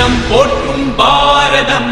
இனம் போற்றும் பாரதம்.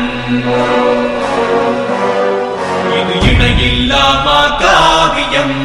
இது இணையில்லாமா காவியம்.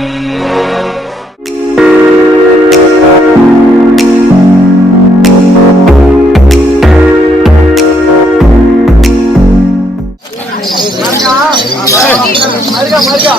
மருகா மருகா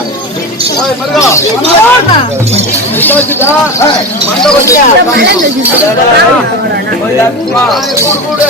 மண்டபத்தில்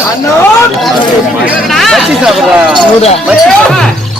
அண்ணா சாப்பிட்றா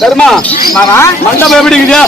தர்மா? மண்டபம் எப்படி இருக்குதா.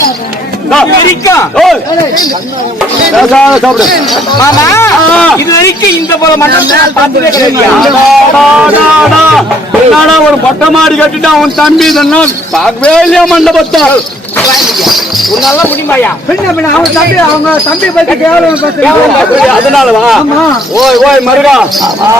இது வரைக்கும் இந்த போல மண்டபத்தை ஒரு மொட்டை மாடி கட்டிட்டு அவன் தம்பி சொன்னா பார்க்கவே இல்லையா மண்டபத்தை? உன்னால முடியுமாயா அவங்க தம்பி அவங்க தம்பி பத்தி கேவலம் பேசுறீங்க. அதனாலவா ஓய் ஓய் மருகா.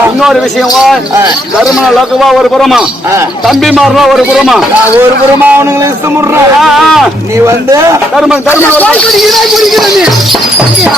இன்னொரு விஷயம் ஓய். தர்மன லகுவா ஒரு புறமா. தம்பி மாறா ஒரு புறமா. ஒரு புறமா அவனுங்களை இஷ்டமுடுறான் நீ வந்து தர்மன் தர்மன்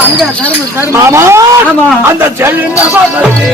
அங்க தர்ம தர்ம மாமா. ஆமா. அந்த மருகா தருமன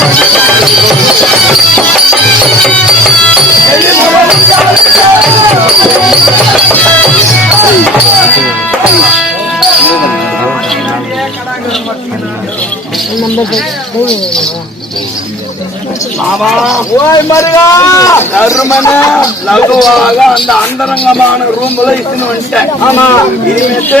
லகுவாக அந்த அந்தரங்கமான ரூம்ல இட்டுன்னு வந்துட்டேன் ஆமா இனிமேட்டு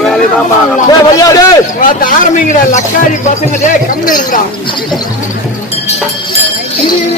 வேலைதான் ஆரம்பிங்கடா லக்காரி பசங்க கம்மி இருக்கா?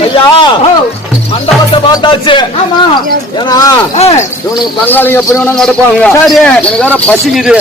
ஐயா மண்டபத்தை பார்த்தாச்சு. ஆமா. ஏன்னா இவனுக்கு பங்காளிங்க எப்படி வேணா நடப்பாங்க சரி. எனக்கு வேற பசிக்குது.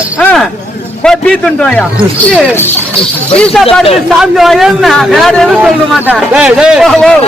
போய் பீத்துன்றாயா பீசா பாட்டு சாமி வாயன்னா வேற எதுவும் சொல்ல மாட்டேன்.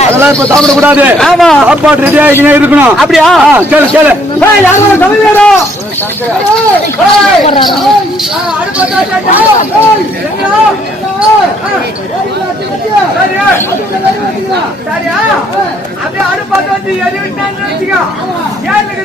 அதெல்லாம் இப்ப சாப்பிட கூடாது ஆமா. சாப்பாடு ரெடி ஆகினே இருக்கணும். அப்படியா? கேளு கேளு. யாரும் தமிழ் சரியா? அப்படியே அடுப்பாத்து வச்சு எரி விட்டான்னு வச்சுக்கோ ஏன் எப்படி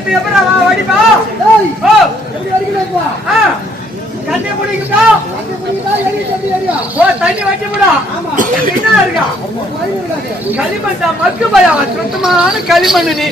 வேணும் தண்ணி வட்டி விடா என்ன இருக்கா மக்கு பயம் சுத்தமான களிமண் நீ.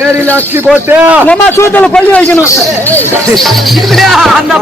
ஏரியில அச்சி போட்டு. அம்மா சூத்துல பள்ளி வைக்கணும். அந்த.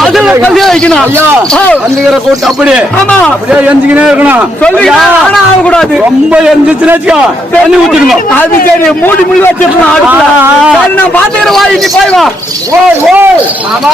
மதுல பள்ளி வைக்கணும். ஐயா அந்திக்கிற கூட்டு அப்படி. ஆமா. அப்படியே எஞ்சிக்கினே இருக்கணும். சொல்லி ஆனா ஆகக்கூடாது. ரொம்ப எரிஞ்சிச்சுன்னு வச்சுக்கோ. தண்ணி அது சரி மூடி முடி வச்சிருக்கணும் சரி நான் பாத்துக்கிறேன் வா இன்னி போய் வா. ஓய் ஓய். ஆமா.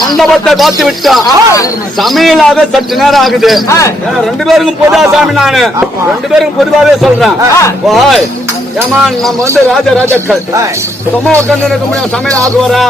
மண்டபத்தை பார்த்து விட்டான் சமையலாக சற்று நேரம் ஆகுது. ரெண்டு பேருக்கும் பொதுவா சாமி நானு. ரெண்டு பேருக்கும் பொதுவாவே சொல்றேன். ஏமா நம்ம வந்து ராஜ ராஜாக்கள். சும்மா உட்காந்து இருக்க முடியும் சமையல் ஆகுவாரா?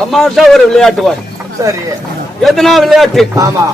தமாஷா ஒரு விளையாட்டு வாய். சரி. எதுனா விளையாட்டு? ஆமா.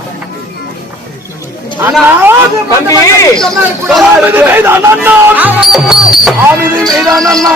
ஆனா தம்பி.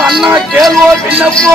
அண்ணா கேள்வோ பின்னப்போ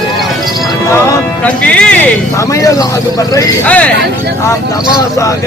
கட்டான் தம்பி. சமையல் ஆகும் வரை ஏய், நாம் தமாசாக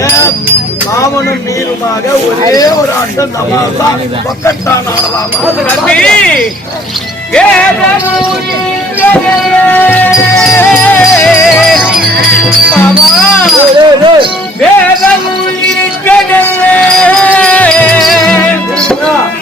மாமனும் நீருமாக ஒரே ஒரு ஆட்டம் தமாசா பக்கத்தான் ஆடலாமா தம்பி. வேதமூரி மாமா.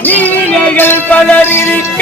நீதிகள் பலர் இருக்க.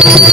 Thank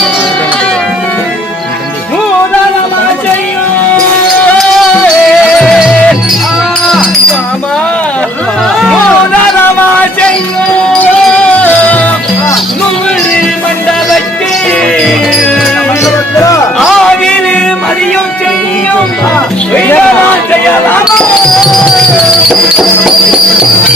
you.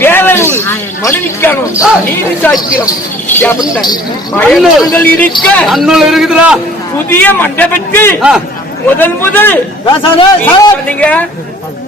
வேலையில் மனுவிக்கணும் நீதி சாஸ்திரம் பயன்கள் இருக்க அண்ணல் இருக்குதுடா. புதிய மண்டபத்தில். முதல் முதல் நீங்க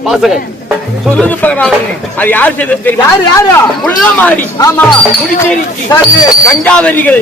பகவான் அது யார் செய்தது தெரியுமா? யாரு யாரு? உள்ளமாடி ஆமா. குடிச்சேரிக்கு சரி. கண்டாவரிகள்.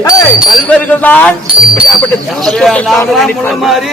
கல்வர்கள் தான் இப்படியாப்பட்ட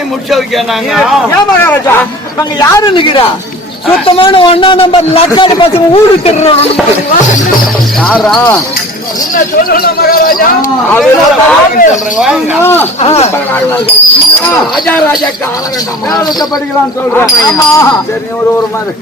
முடிச்ச வைக்கிறாங்க ஏன் மகாராஜா நாங்க யாரு நிக்கிறா சுத்தமான ஒன்னா நம்பர் லக்காடி பசங்க ஊரு யாரா ராஜா வேண்டாமா? படிக்கலாம் சொல்றேன் ஒரு ஒரு மாதிரி.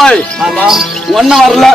ஓய் ஒன்னும் வரல.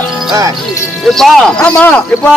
இப்பா. ஆமா. இப்ப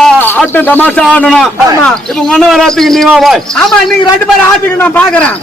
ஆட்டம் தமாஷா ஆடணும் ஆமா. இப்ப ஒன்னும் வராதுக்கு நீ வா ஓய் ஆமா இன்னைக்கு ரெண்டு பேரும் ஆட்டுக்கு நான் பாக்குறேன்.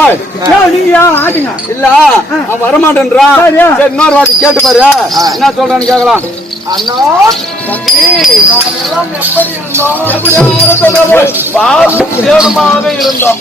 ஓய் நீங்க ஆட்டுங்க. இல்ல அவன் வரமாட்டேன்றான்? சரி இன்னொரு வாட்டி கேட்டு பாரு. என்ன சொல்றான்னு கேக்கலாம். அண்ணா தம்பி நாமெல்லாம் எப்படி இருந்தோம் இருந்தோம்.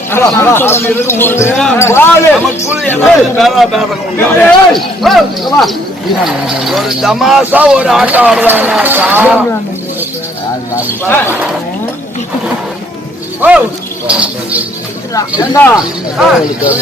ஒரு தமாசா ஒரு ஆட்டம் ஏண்டா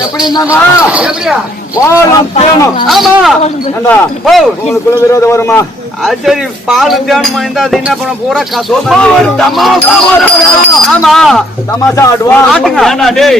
எப்படி இருந்தாங்க எப்படியா பாலம் தேனும் ஆமா ஏண்டா உங்களுக்குள்ள விரோதம் வருமா சரி பாலும் தேனுமா இருந்தா அது என்ன பண்ண ஒரு ஆமா தமாசா ஆடுவா ஆட்டுங்க. ஏண்டா டேய்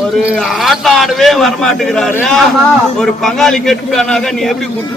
ஒரு ஆட்டம் ஆடவே வரமாட்டேங்கிறாரு ஒரு பங்காளி கெட்டுட்டானாக்க நீ எப்படி குட்டு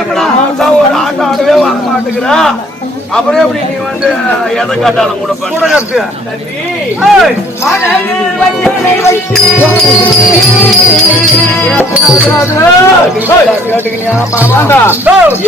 தமாசா ஒரு ஆட்டம் ஆடவே வரமாட்டேங்கிறா அப்புறம் எப்படி நீ வந்து எதை காட்டாலும் கூட பண்ண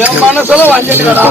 என் மனசுல வஞ்சிட்டுக்கடா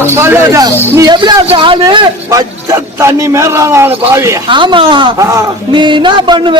நீ எப்படி அந்த ஆளு பச்சை தண்ணி மேறான பாவி ஆமா நீ என்ன பண்ணுவ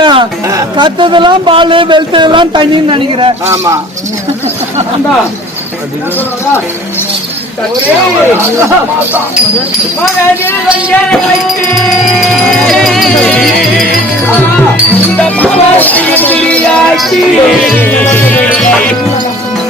கத்ததெல்லாம் பால் வெளுத்ததெல்லாம் தண்ணின்னு நினைக்கிற ஆமா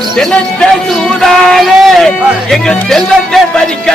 செல்லத்தை சூதாலே எங்க செல்வத்தை பறிக்க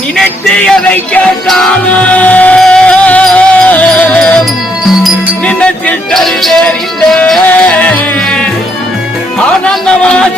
நினைத்து எதை கேட்டாலும்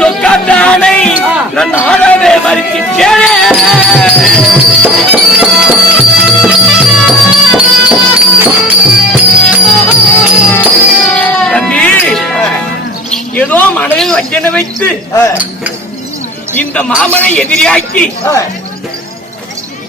சொக்காத்தானை நான் ஆடவே மறுக்கின்றேனே. தம்பி ஏதோ மனதில் வஞ்சனை வைத்து இந்த மாமனை எதிரியாக்கி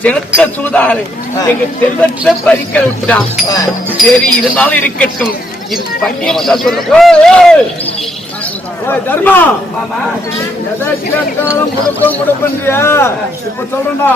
செலுத்த சூதாரு எங்க செல்வத்தை பறிக்க விட்டான். சரி இருந்தாலும் இருக்கட்டும். இது பண்டியம் தான் சொல்லுங்க தர்மா எதை கேட்டாலும் கொடுப்போம் கொடுப்பன்றியா இப்ப சொல்றேன்டா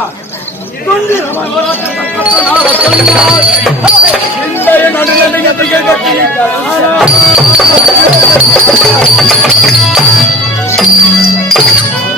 நடுநிலை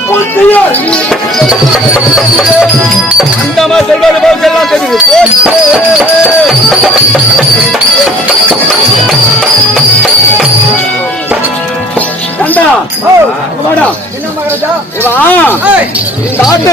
கட்டிக்க சொல்வது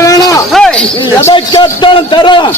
வேணாம்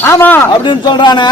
ஆமா அப்படின்னு சொல்றானே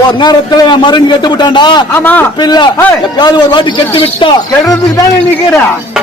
ஒரு நேரத்துல என் மருந்து கெட்டு விட்டான்டா ஆமா. இல்ல எப்பயாவது ஒரு வாட்டி கெட்டு விட்டா கெடுறதுக்கு தானே நிக்கிறேன்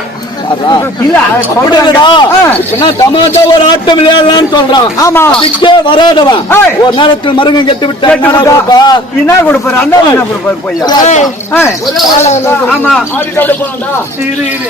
ஒரு ஆட்டம் விளையாடலாம்னு சொல்றான். ஆமா. அதுக்கே வராதவன். ஒரு நேரத்தில் மருங்க கெட்டு விட்டா? என்ன கொடுப்பாரு? அந்த என்ன கொடுப்பாரு? பொய்யா ஏய், ஆமா. ஆடிட்டாடு போனான்டா. இரு இரு.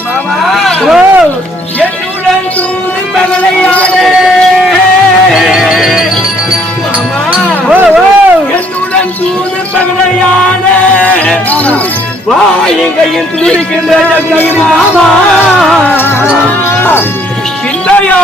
ஓ, என்னுடன் தூது பகலையாடே மாமா. ஓ, ஓ. என்னுடன் தூது பகலையாடே வாயங்கையில் துடிக்கின்ற ஜகனி மாமா. கோடி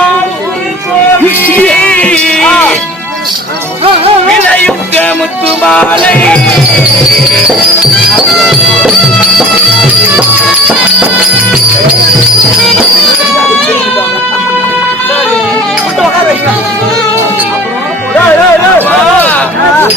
விளையுற்ற முத்து மாலை.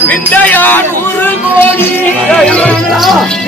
விந்தையான் ஒரு கோடி.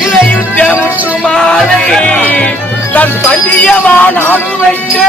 இலையுத்த முத்துமாலை தன் பண்டியமான வைத்து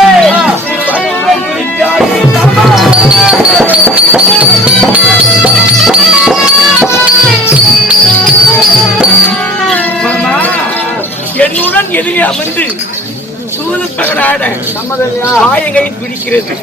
என்னுடன் எதிரே அமர்ந்து சூது பகடாட காயங்கை பிடிக்கிறது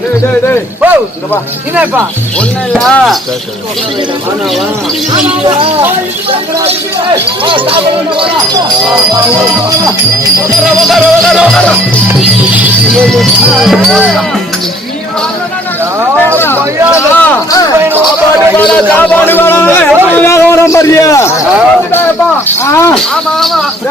என்னப்பா ஒண்ணும் இல்ல.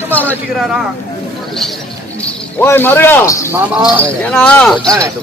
சாப்பாடு வச்சுக்கிறாரா ஓய் மருகா மாமா ஏன்னா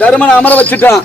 தருமனை அமர வச்சுட்டான்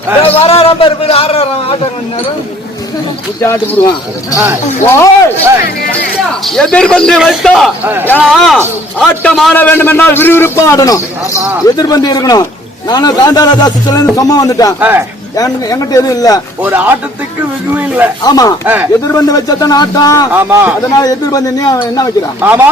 குச்சி ஆட்டு போடுவான் ஓய் எதிர்பந்து வைத்தா ஆட்டம் ஆட வேண்டும் என்றால் விறுவிறுப்பா ஆடணும் எதிர்பந்து இருக்கணும் நானும் காந்தாராஜாசத்துல இருந்து சும்மா வந்துட்டேன் என்கிட்ட எதுவும் இல்ல. ஒரு ஆட்டத்துக்கு வெகுவே இல்ல. ஆமா. எதிர்பந்து வச்சாதான் ஆட்டம்? ஆமா. அதனால எதிர்பந்து என்ன வைக்கிறான்? ஆமா.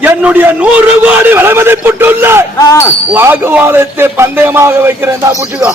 என்னுடைய நூறு கோடி விலை மதிப்புட்டுள்ள. வாக்குவாதத்தை பந்தயமாக வைக்கிறேன். தான் புடிச்சுக்கோ.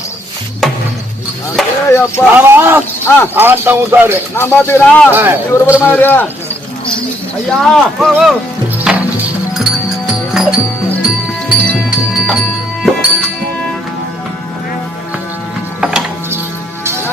ஆட்டம் உசாரு. நான் பாத்துக்கிறேன். ஒரு. ஐயா.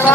ஓ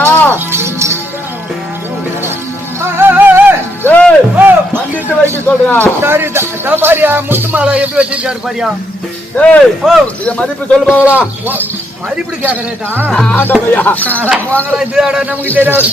ஓ என்னடா? ஏய், ஏய், ஏய். ஏய், மன்னித்து வைக்க சொல்றேன் சரி பாரியா முத்து மாலை எப்படி வச்சிருக்காரு பாரியா ஏய், இத மதிப்பு சொல்லு போகலாம் ஓ, மதிப்பீடு கேக்குறேட்டா ஆண்டவையா வாங்கடா இது ஆடா நமக்கு தெரியாது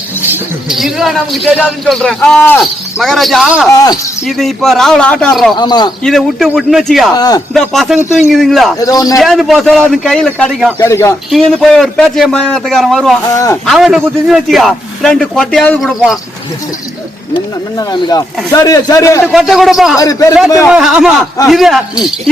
இதுதான் நமக்கு தெரியாதுன்னு சொல்றேன். மகாராஜா இது இப்ப ராவுல ஆட்டம் ஆடுறோம். ஆமா. இத விட்டு விட்டுன்னு வச்சுக்கா. இந்த பசங்க தூங்கிதுங்களா ஏதோ போசாலும் அது கையில கிடைக்கும். கிடைக்கும். இங்க இருந்து போய் ஒரு பேச்சைய மயத்துக்காரன் வருவான். அவன்கிட்ட குத்துச்சு வச்சுக்கா. ரெண்டு கொட்டையாவது கொடுப்பான். சரி சரி. ரெண்டு கொட்டை கொடுப்பான். ஆமா. இது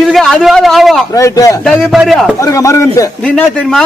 இதுக்கு அதுவாது ஆகும். ரைட்டு பாரு. மருகன்ட்டு இது என்ன தெரியுமா.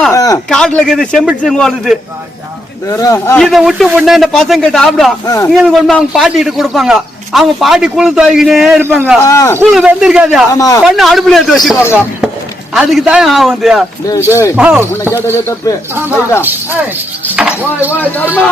காட்டுல இருக்குது செம்பிட்டு வருது இத விட்டு முன்ன இந்த பசங்க கிட்ட சாப்பிடும் ஆ. இங்க கொண்டு அவங்க பாட்டி கிட்ட கொடுப்பாங்க. அவங்க பாட்டி குழு துவைக்கினே இருப்பாங்க. குழு வெந்திருக்காது. பண்ணு அடுப்புல எடுத்து வச்சுக்குவாங்க அதுக்கு தான் ஆகும் இது டேய் டேய். ஓ. உன்னை கேட்டதே தப்பு. தர்மா.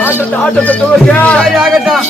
ஆட்டத்தை ஆட்டத்தை துவக்க ஆகட்டும்.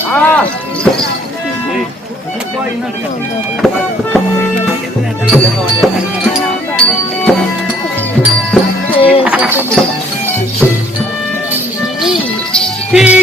ஆ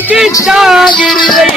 தீக்கிச்சாகிருதை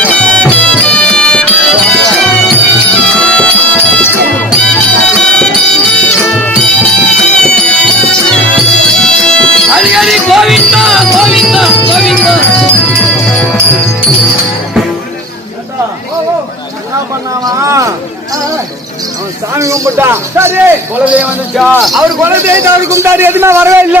அவர் கொலை செய்து அவர் கும்பிட்டாரு எதுவுமே வரவே இல்ல.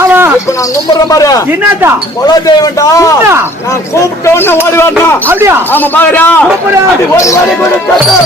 ஆமா. இப்ப நான் கும்பிடுறேன் பாரு. என்னடா குலதெய்வம்டா என்ன? நான் கூப்பிட்டோன்னு ஓடி வரணும். அப்படியா? ஆமா பாக்குறியா? ஓடி ஓடி ஓடி தட்டு.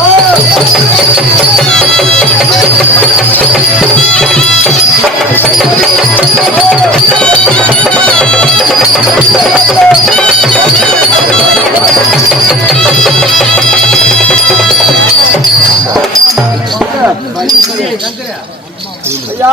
ஐயா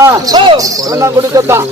நான் கொடுக்கத்தான்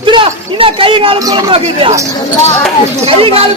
என்ன கை கால மூலமாக்குது கை கால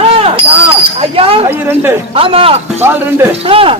ஆ. ஐயா கை ரெண்டு. ஆமா. கால் ரெண்டு.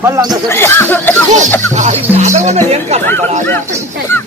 பல்ல அந்த.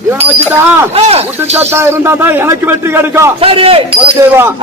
இவனை வச்சுட்டான் ஆ. விட்டு சாத்தா இருந்தா தான் எனக்கு வெற்றி கிடைக்கும். சரி. குலதெய்வம்.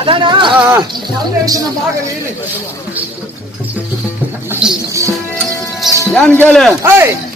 அதானா? ஏன்னு கேளு?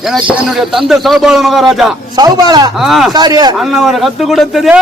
எனக்கு என்னுடைய தந்தை சௌபால மகாராஜா. சௌபாலா. சரி அண்ணன் ஒரு கத்து கொடுத்தது.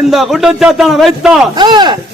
இந்த குட்டச்சாத்தான வைத்தா ஆ,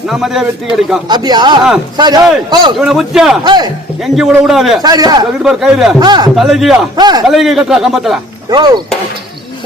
நமதே வெற்றி கிடைக்கும். அப்படியா. சரி. இவனை உச்ச எங்கேயும் விட விடாது. சரி. கயிறு. தலைகியா. தலைகை கட்டுறா கம்பத்துல.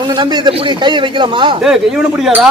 உன்னை நம்பி இதை புடி கையை வைக்கலாமா? டேய் இவனை பிடிக்காதா.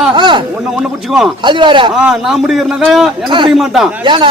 உன்னை ஒண்ணு பிடிச்சுக்கோ. அது வேற. நான் பிடிக்கிறனாக்கா என்ன பிடிக்க மாட்டான் ஏன்னா.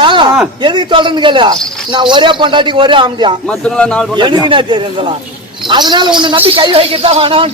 எதுக்கு சொல்றேன்னு கேளு. நான் ஒரே பொண்டாட்டிக்கு ஒரே ஆம்பியான் மத்தனால நாள் பண்ண எனக்கு என்ன தெரியும்? அதனால உன்னை நம்பி கை வைக்கத்தான் வேணாம்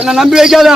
என்ன நம்பி வைக்காத.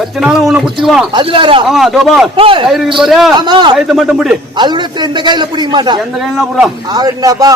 வச்சனாலும் உன்னை பிடிச்சுக்குவான். அது வேற. ஆமா தோபா. கயிறு இருக்குது பாரு. ஆமா. மட்டும் பிடி. அது விட இந்த கையில பிடிக்க மாட்டான். எந்த கையில புறா ஆவிடாப்பா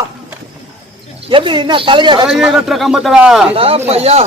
எப்படி என்ன தலைகை கட்டுற கம்பத்தடா. பையா.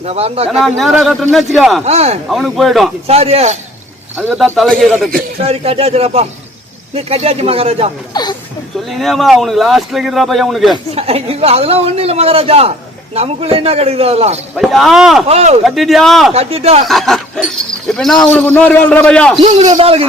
ஏன்னா நேரா கட்டுறேன்னு வச்சுக்க. அவனுக்கு போயிடும். சரி. அதுக்கு தான் தலைகை கட்டுறது. சரி கட்டியாச்சுடாப்பா நீ கட்டியாச்சு மகாராஜா. சொல்லினே வா உனக்கு லாஸ்ட்ல இருக்குதுடா பையன் உனக்கு அதெல்லாம் ஒண்ணு இல்ல மகாராஜா. நமக்குள்ள என்ன கிடைக்குது அதெல்லாம்? பையா. கட்டிட்டியா? கட்டிட்டா. இப்ப என்ன உனக்கு இன்னொரு வேலைடா பையா? நீங்க வேலைக்கு.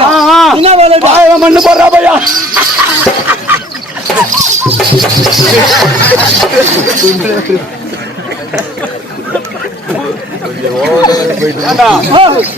என்ன வேலை மண்ணு போடுறா பையா. ஏண்டா,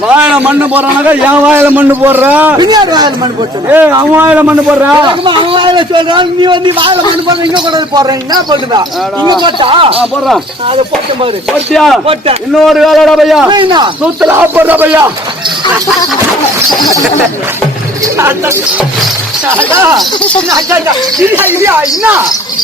வாயில மண்ணு போடுறானாக்கா என் வாயில மண்ணு போடுற? பின்னாடி வாயில மண் போட்டு ஏ அவன் வாயில மண்ணு போடுற? வழக்கமா அவன் வாயில சொல்றான்? நீ வந்து வாயில மண் போடுற இங்க வந்து போடுறேன் என்ன போட்டுதா? இங்க போட்டா? ஆ, போடுறான் அதை போட்ட பாரு. போட்டியா? போட்டேன். இன்னொரு வேலைடா பையா. என்ன? சுத்தல ஆப்படுறா பையா.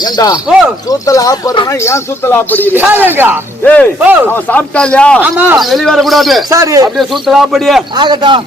ஏண்டா சூத்தல ஆப்படுறா ஏன் சூத்தல ஆப்படுறியா ஏங்க ஏய். அவன் சாப்பிட்டா இல்லையா ஆமா. வெளிய வரக்கூடாது சரி அப்படியே சூத்தல ஆப்படியே ஆகட்டும்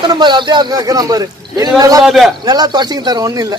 குத்தன பாரு அப்படியே அங்க வைக்கிறான் பாரு. நல்லா தொடச்சிங்க தர ஒண்ணும் இல்ல.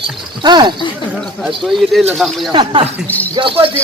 போய்கிட்டே இல்ல கப்பாத்தி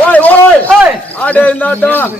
ஓய் ஓய். ஆடு ஆட்டம்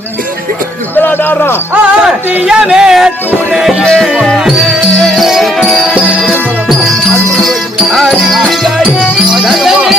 ஆடுறான். சத்தியமே துணையே நந்தனே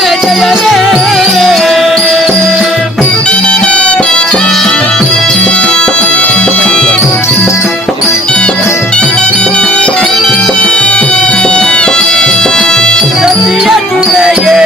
சத்திய துணையே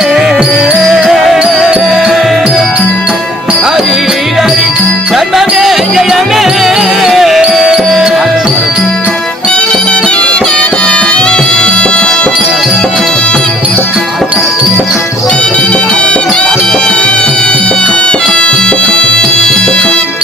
ஹரி ஹரி நந்தனே ஜெயமே.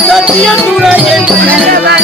சத்திய துறையே ஹரி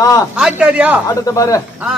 ஐயா ஆட்டாரியா ஆட்டத்தை பாரு. ஆ,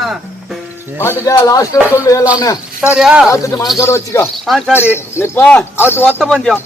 பாத்துக்க லாஸ்ட்ல சொல்லு எல்லாமே. சரியா? பார்த்துட்டு மனசோட வச்சுக்கோ. ஆ சரி. நிப்பா. அவத்து ஒத்த பந்தயம்.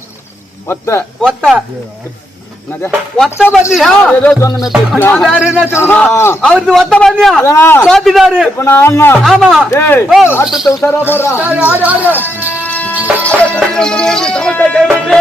ஒத்த. ஒத்த? ஒத்த பந்தயம்? ஏதோ சொன்ன நான் வேற என்ன சொல்லணும். அவருக்கு ஒத்த பந்தயம். அதான். தோத்துட்டாரு இப்ப நான் ஆமா. ஆட்டத்தை உசாரா போடுறான் சரி ஆடு ஆடு. சமத்தை கைவிட்டு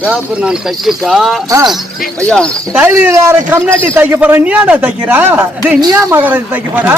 பேப்பர் நான் தைக்கிட்டா? ஐயா. டைலர் கம்னாட்டி தைக்க போற நீயாடா தைக்கிறா? நீயா மகராஜ் தைக்க போறா?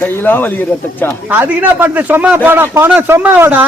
கையெல்லாம் வலிக்கிற தச்சா. அதுக்கு என்ன பண்றது சும்மா போடா பணம் சும்மாவாடா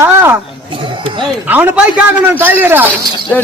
அவனை போய் கேட்கணும் டைலரா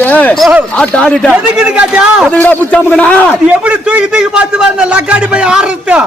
டேய், ஆட்ட ஆடிட்டா எதுக்கு காட்டியா? எதுக்குடா புச்சாமுக்கனா அது எப்படி தூக்கி தூக்கி பார்த்து பாரு அந்த லக்காடி போய் ஆடுறது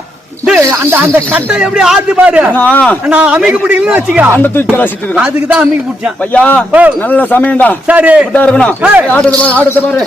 அந்த அந்த கட்டை எப்படி ஆடுது பாரு? நான் அமைக்க முடியலன்னு வச்சுக்க. அந்த தூக்கி கலாசிட்டு இருக்கான் அதுக்கு தான் அமைக்க பிடிச்சேன். ஐயா நல்ல சமயம்டா. சரி. இப்படிதான் இருக்கணும். ஆட்டத்தை பாரு ஆட்டத்தை பாரு.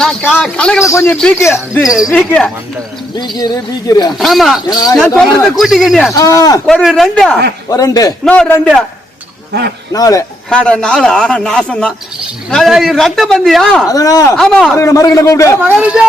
நான் கணக்குல கொஞ்சம் வீக்கு. வீக்கு. பீக்கிரு பீக்கிரு ஆமா. நான் சொல்றத கூட்டிக்கங்க ஒரு ரெண்டு. ஒரு ரெண்டு. இன்னொரு ரெண்டு. நாலு. அட நாளா? நாசம் தான் பந்தியா? அதானா? ஆமா. மறுகண மறுகண கூப்பிடு. மகாராஜா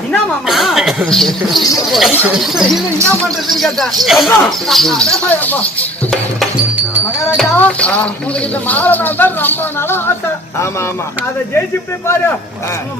என்ன மாமா என்ன பண்றதுன்னு கேட்டேன். மகாராஜா உங்களுக்கு இந்த மாலை மேல தான் ரொம்ப நாளா ஆசை ஆமா ஆமா அதை ஜெயிச்சுட்டு பாரு உங்க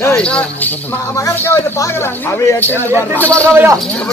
மாமன் என்ன மாமையா? ம- மகாராஜா இதை பாக்குறேன்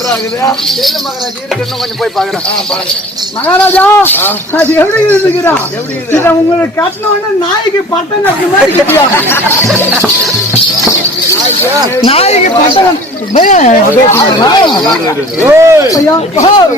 இருக்குது? கொஞ்சம் போய் பாக்குறேன் மகாராஜா அது எப்படி இருக்குறா இத உங்களுக்கு கட்டின உடனே நாய்க்கு பட்டம் கட்டின மாதிரி கட்டியா நாய்க்கு பட்டம் ஏய்,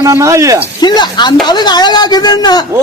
நான் நாய் இல்ல அந்த அளவுக்கு அழகா இருக்குதுன்னு ஓ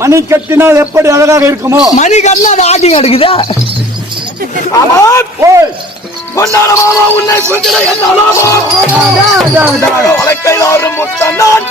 மணி கட்டினால் எப்படி அழகாக இருக்குமோ மணி கட்டினா அது ஆட்டி கிடக்குதா ஓய் பொன்னான மாமா உன்னை குந்திட என்ன லாபம் வழக்கையில் ஆடும் முத்தம் நான்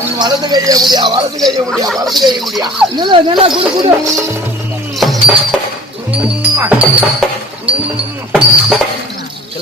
உன் வலது கையை முடியா வலது கையை முடியா வலது கையை முடியா? நல்லா நல்லா குடு குடு.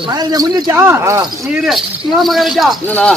மகாராஜா முடிஞ்சிச்சா நீரு இங்க மகாராஜா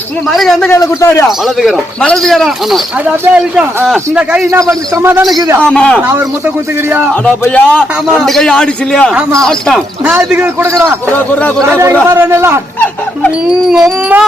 உங்க மருக எந்த கையில கொடுத்தாரு? வலதுகிறோம் மலர்ந்துக்கிறோம் அது அப்படியே இருக்கட்டும் இந்த கை என்ன பண்ணு சமாதானம் இருக்குது. ஆமா. நான் ஒரு முத்த குத்துக்கிறியா அடா பையா ஆமா. ரெண்டு கை ஆடிச்சு இல்லையா? ஆமா. ஆட்டம். நான் இதுக்கு கொடுக்குறேன் குர்ரா பாரு என்னெல்லாம். உம், அம்மா.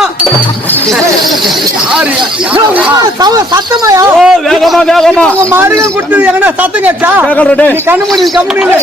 சத்தமாயா? ஓ வேகமா வேகமா. உங்க மருக கொடுத்தது எங்கன்னா சத்தம் கேட்டா கண்ணு மூடி கம்மி இல்லை?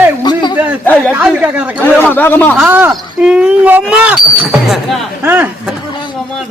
ஏய் உனக்கு எட்டு. கம்மி வேகமா உம், அம்மா.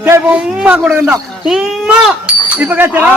சரி, உம்மா கொடுக்கண்டா உம்மா. இப்ப ஆ.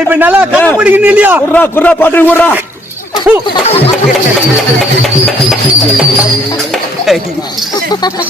இப்ப நல்லா கண்ணு இல்லையா? குர்ரா குர்ரா பாட்டு குர்ரா.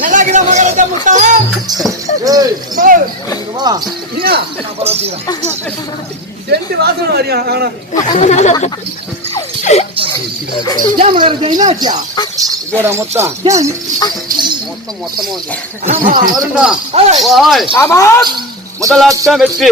நல்லா வாசனை வரியா ஏன் மகாராஜா என்ன இதோட மொத்தம் ஏன் வெற்றி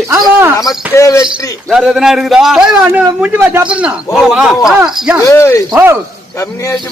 நமக்கே வெற்றி வேற எதனா இருக்குதா முடிஞ்சு பாத்து அப்புறம் கம்மியாச்சு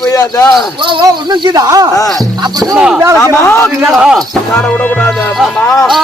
விடக்கூடாது மாமா ஆ,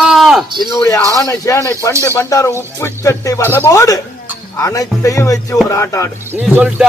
என்னுடைய ஆனை சேனை பண்டு பண்டார உப்பு சட்டை வரபோடு அனைத்தையும் வச்சு ஒரு ஆட்டாடு நீ சொல்லிட்ட?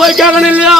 போய் கேட்கணும் இல்லையா.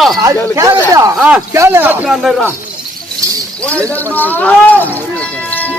ஆ, கேளு.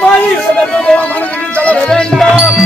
கேட்டு வந்துடுறான். மணி. மனதில் தளர வேண்டாம்.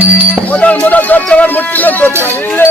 முதல் முதல் தொற்றவர் முற்றிலும் தொற்றவில்லை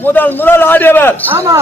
முதல் முதல் ஆடியவர் ஆமா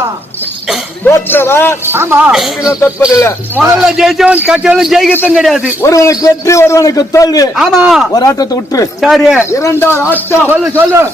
ஆமா. நீங்களும் தோற்பதில்லை. முதல்ல ஜெயிச்சவன் கட்சியாலும் ஜெயிக்கிறதும் கிடையாது. ஒருவனுக்கு வெற்றி ஒருவனுக்கு தோல்வி. ஆமா. ஒரு ஆட்டத்தை விட்டுரு. சரி. இரண்டாவது ஆட்டம். சொல்லு சொல்லு.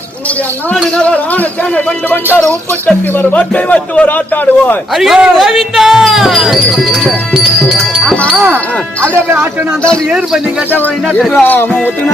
நாடு நகர் ஆன தேனை கொண்டு வந்தார். உப்பு கட்டி ஒரு வட்டை வைத்து ஒரு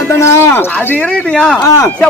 தானே? அது இருக்கட்டியா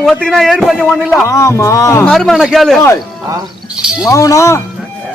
ஒத்துக்கினா ஏறு பண்ணி ஒண்ணு இல்ல. ஆமா. மருமான கேளு. மௌனம்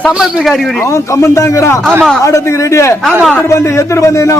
சமர்ப்பிக்க அறிகுறி. அவன் கம்மன் தாங்கிறான். ஆமா. ஆடத்துக்கு ரெடி ஆமா. எதிர் வந்து எதிர் வந்து என்ன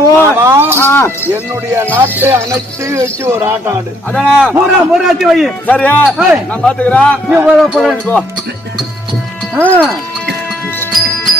என்னுடைய நாட்டை அணைத்து வச்சு ஒரு ஆட்டம் ஆடு அதானே முறை முறாத்தி வை. சரியா. நான் பாத்துக்கிறேன். நீ போற போற போ. ஆ.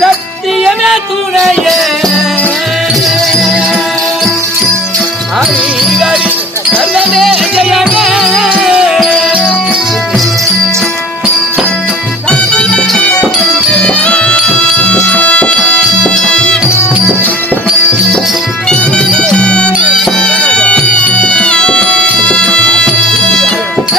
சத்தியமே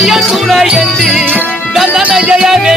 துணையே ஹரி ஹரி சரணே ஜெயமே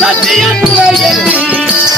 சத்திய துணையென்று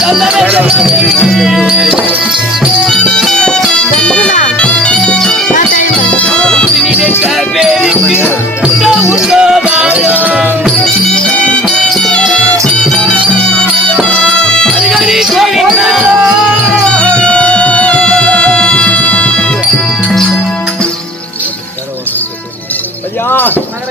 தந்தன ஜெயமென்று சத்தியத்துறையென்று தந்தன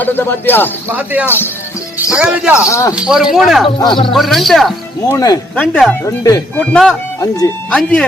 ஆட்டத்தை பாத்தியா? பாத்தியா? மகாராஜா ஒரு மூணு ஒரு ரெண்டு. மூணு ரெண்டு. ரெண்டு கூட்டினா அஞ்சு. அஞ்சு.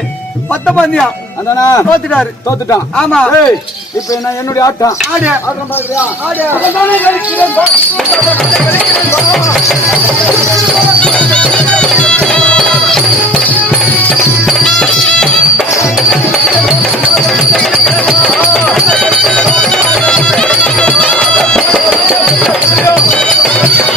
பத்த பந்தயம் அதானே? தோத்துட்டாரு. தோத்துட்டான். ஆமா. ஏய் இப்ப என்ன என்னுடைய ஆட்டம் ஆடு. ஆட்டம் பாக்குறியா? ஆடு.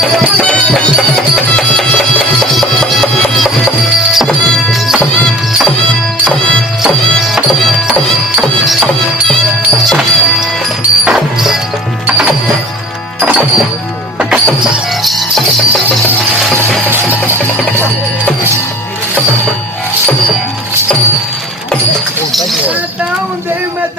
அதான்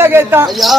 அதான் கேட்டான். ஐயா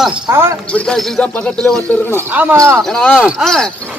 இப்படித்தான் இதுதான் பக்கத்திலே ஒருத்தர் இருக்கணும். ஆமா. ஏன்னா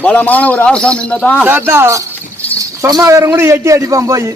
பலமான ஒரு ஆசாமி இருந்தாதான் அதான் சொம்மாக்காரன் கூட எட்டி அடிப்பான் போய்.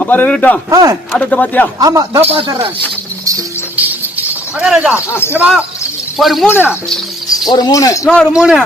அப்புறம் இருக்கட்டும். ஆட்டத்தை பாத்தியா? ஆமா இதோ பாத்துறேன். மகாராஜா ஒரு மூணு. ஒரு மூணு. இன்னொரு மூணு.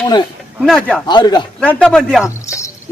மூணு. என்னாச்சா? ஆறுடா. ரெட்ட பந்தியா?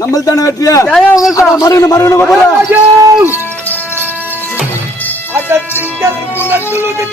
நம்மள் தானே வெற்றியா ஜெயம் உங்களுக்கு அட திங்கள் குலத்துலுக்கு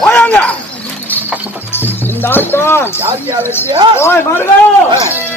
போயாங்க இந்த ஆட்டம் யாருக்கியா வெற்றியா ஓய் மருகோ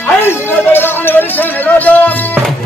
ஐ நிலதேரான வரிசை நிரோதம்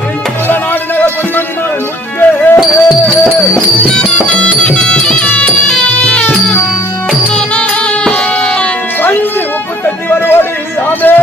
இன்றுள்ள நாடு நகர் பொன்மன்னால் முத்தே கஞ்சி உப்பு தட்டி வருவோடு ஆமே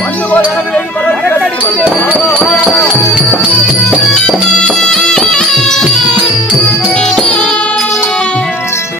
மண்ணு போல் எனக்கு வெயில் பரவ